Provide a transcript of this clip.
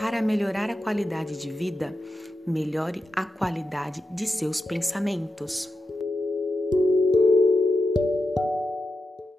para melhorar a qualidade de vida, melhore a qualidade de seus pensamentos.